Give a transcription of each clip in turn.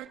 I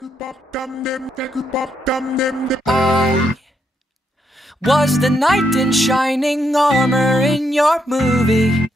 was the knight in shining armor in your movie.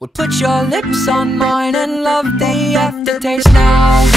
Would put your lips on mine and love the aftertaste now.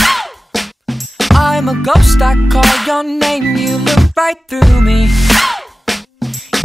I'm a ghost, I call your name, you look right through me.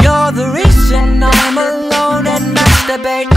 You're the reason I'm alone and masturbate.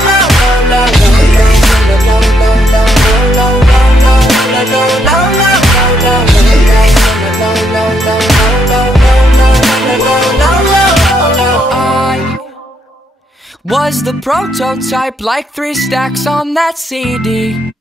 was the prototype, like three stacks on that CD.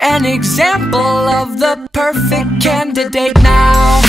An example of the perfect candidate now.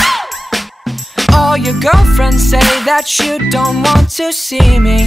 All your girlfriends say that you don't want to see me.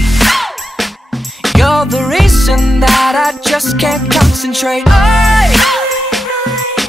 You're the reason that I just can't concentrate. Aye.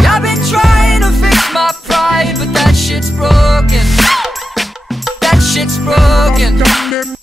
I've been trying to fix my pride, but that shit's broken. That shit's broken.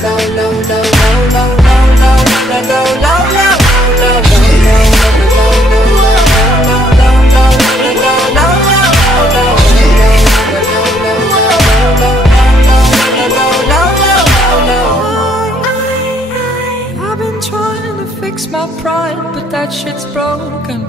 That shit's broken.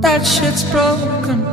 That shit's broken.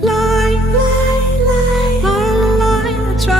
Lie, lie, lie, lie, lie. I to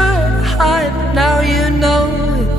hide, now you know it.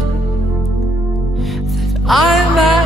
That I'm out.